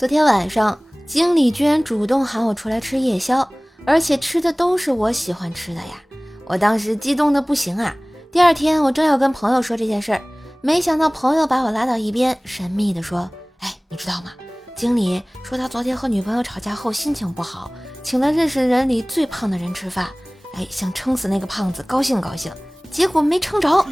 昨天晚上，经理居然主动喊我出来吃夜宵，而且吃的都是我喜欢吃的呀！我当时激动的不行啊！第二天，我正要跟朋友说这件事儿，没想到朋友把我拉到一边，神秘的说：“哎，你知道吗？经理说他昨天和女朋友吵架后心情不好，请了认识人里最胖的人吃饭，哎，想撑死那个胖子，高兴高兴，结果没撑着。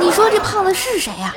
你说这胖子是谁呀？”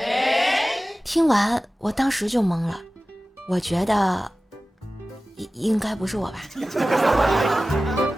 听完，我当时就懵了。我觉得应应该不是我吧。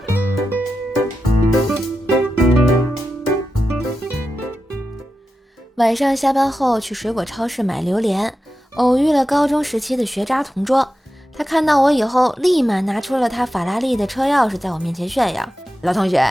晚上下班后去水果超市买榴莲，偶遇了高中时期的学渣同桌。他看到我以后，立马拿出了他法拉利的车钥匙，在我面前炫耀：“老同学，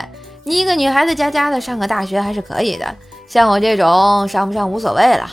你一个女孩子家家的，上个大学还是可以的。像我这种上不上无所谓了。”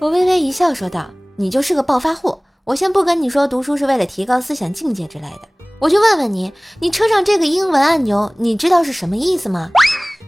我微微一笑说道：“你就是个暴发户。”我先不跟你说读书是为了提高思想境界之类的，我就问问你，你车上这个英文按钮，你知道是什么意思吗？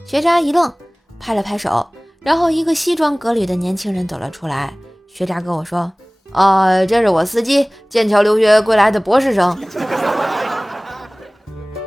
学渣一愣，拍了拍手，然后一个西装革履的年轻人走了出来。学渣跟我说：“啊，这是我司机，剑桥留学归来的博士生。”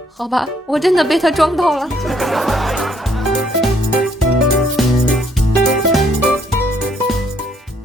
好吧，我真的被他装到了。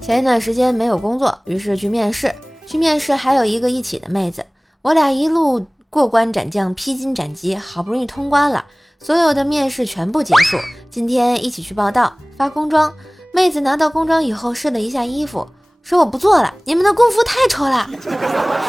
前一段时间没有工作，于是去面试。去面试还有一个一起的妹子，我俩一路过关斩将，披荆斩棘，好不容易通关了。所有的面试全部结束，今天一起去报道发工装。妹子拿到工装以后试了一下衣服，说我不做了，你们的工服太丑了。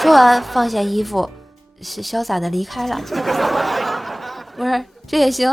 说完放下衣服，潇洒的离开了。不是，这也行。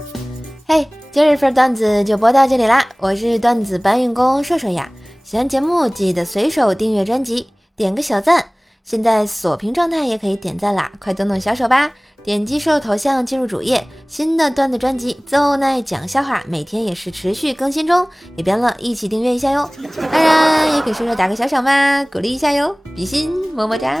嘿。今日份段子就播到这里啦！我是段子搬运工瘦瘦呀。喜欢节目记得随手订阅专辑，点个小赞。现在锁屏状态也可以点赞啦，快动动小手吧！点击瘦头像进入主页，新的段子专辑《奏奈讲笑话》每天也是持续更新中，也别忘了一起订阅一下哟。当然也给瘦瘦打个小赏吧，鼓励一下哟，比心么么哒。